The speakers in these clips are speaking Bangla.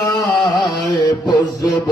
দয়ায় বসব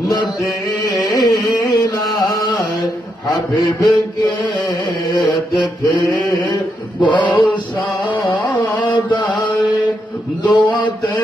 মদিনায় হাবিবকে দেখে বসাদায় দোয়াতে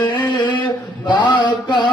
বাকা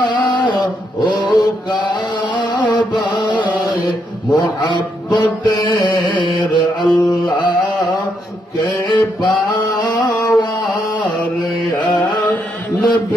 ও কাবায় মোহাব্বতের আল্লাহ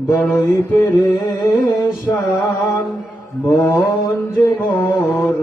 বড়ই পেরেশান, মন যে মোর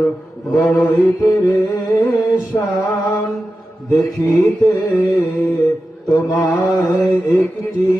বড়ই পেরেশান। দেখিতে তোমায় একটি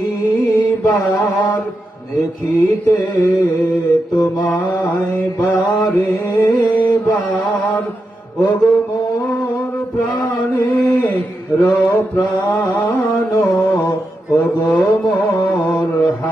বার, দেখিতে তোমায় বারে বার। ওগো মোর প্রাণে রো প্রাণ, ওগো মোর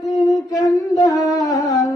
উম্মতের কান্দাল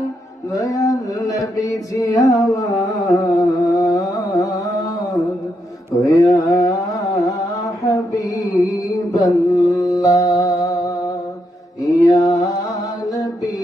দয়াল নবীজি আমার ওয়া হাবিবাল্লাহ, ইয়া নবী,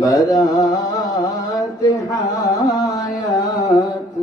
বরাত হায়াত,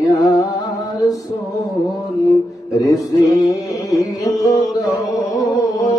ইয়া রাসূল, রিজিক দৌলা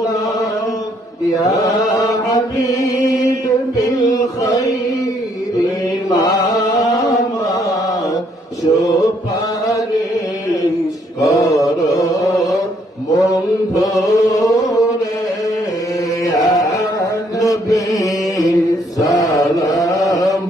يا عبيد بالخير ماما شفارش করো মন্ধরে নবী সালাম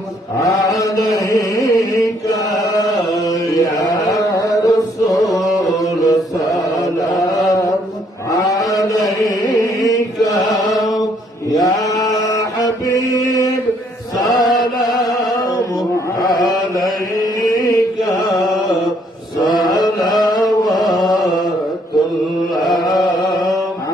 love